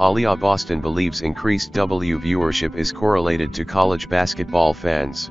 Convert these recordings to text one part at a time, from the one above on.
Aliyah Boston believes increased W viewership is correlated to college basketball fans.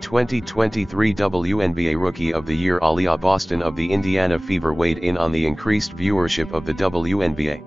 2023 WNBA Rookie of the Year Aliyah Boston of the Indiana Fever weighed in on the increased viewership of the WNBA.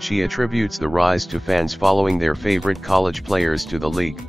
She attributes the rise to fans following their favorite college players to the league.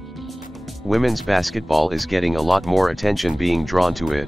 Women's basketball is getting a lot more attention being drawn to it,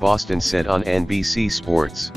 Boston said on NBC Sports.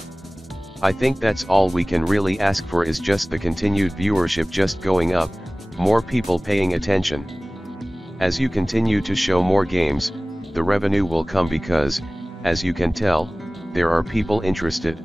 I think that's all we can really ask for is just the continued viewership just going up, more people paying attention. As you continue to show more games, the revenue will come because, as you can tell, there are people interested.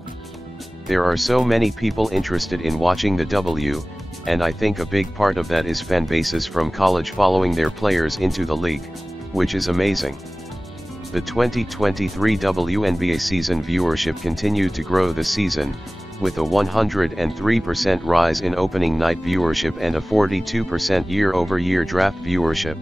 There are so many people interested in watching the W, and I think a big part of that is fan bases from college following their players into the league, which is amazing. The 2023 WNBA season viewership continued to grow the season, with a 103% rise in opening night viewership and a 42% year-over-year draft viewership.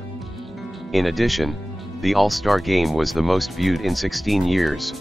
In addition, the All-Star Game was the most viewed in 16 years.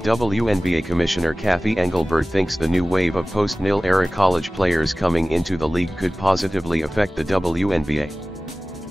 WNBA Commissioner Cathy Engelbert thinks the new wave of post-NIL era college players coming into the league could positively affect the WNBA.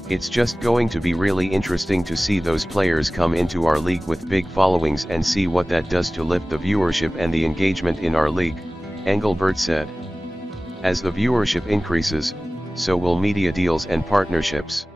It's just going to be really interesting to see those players come into our league with big followings and see what that does to lift the viewership and the engagement in our league, Engelbert said. As the viewership increases, so will media deals and partnerships.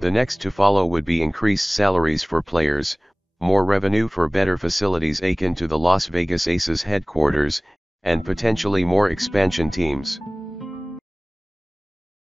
The next to follow would be increased salaries for players, more revenue for better facilities akin to the Las Vegas Aces headquarters, and potentially more expansion teams.